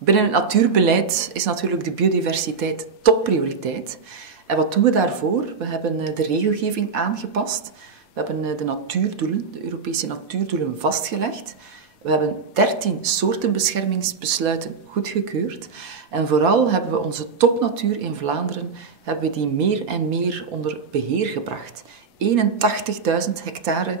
Binnen het natuurbeleid is natuurlijk de biodiversiteit topprioriteit. En wat doen we daarvoor? We hebben eh, de regelgeving aangepast. We hebben eh, de natuurdoelen, de Europese natuurdoelen vastgelegd. We hebben 13 soortenbeschermingsbesluiten goedgekeurd. En vooral hebben we onze topnatuur in Vlaanderen hebben we die meer en meer onder beheer gebracht. 81.000 hectare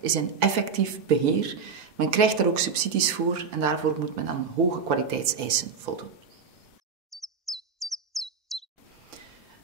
is in effectief beheer. Men krijgt daar ook subsidies voor en daarvoor moet men aan hoge kwaliteitseisen voldoen.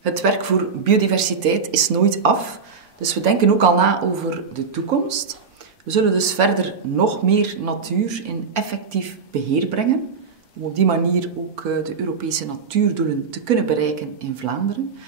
Het werk voor biodiversiteit is nooit af, dus we denken ook al na over de toekomst. We zullen dus verder nog meer natuur in effectief beheer brengen, om op die manier ook eh, de Europese natuurdoelen te kunnen bereiken in Vlaanderen.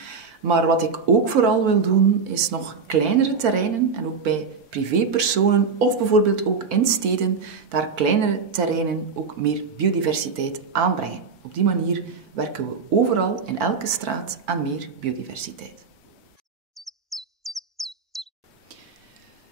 Maar wat ik ook vooral wil doen, is nog kleinere terreinen en ook bij privépersonen of bijvoorbeeld ook in steden, daar kleinere terreinen ook meer biodiversiteit aanbrengen. Op die manier werken we overal in elke straat aan meer biodiversiteit.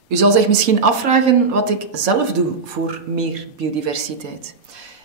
U zal zich misschien afvragen wat ik zelf doe voor meer biodiversiteit.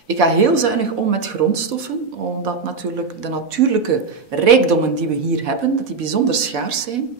Ik ga heel zuinig om met grondstoffen, omdat natuurlijk de natuurlijke rijkdommen die we hier hebben, dat die bijzonder schaars zijn.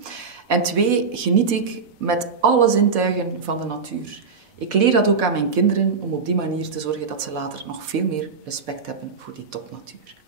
En twee, geniet ik met alle zintuigen van de natuur. Ik leer dat ook aan mijn kinderen om op die manier te zorgen dat ze later nog veel meer respect hebben voor die topnatuur.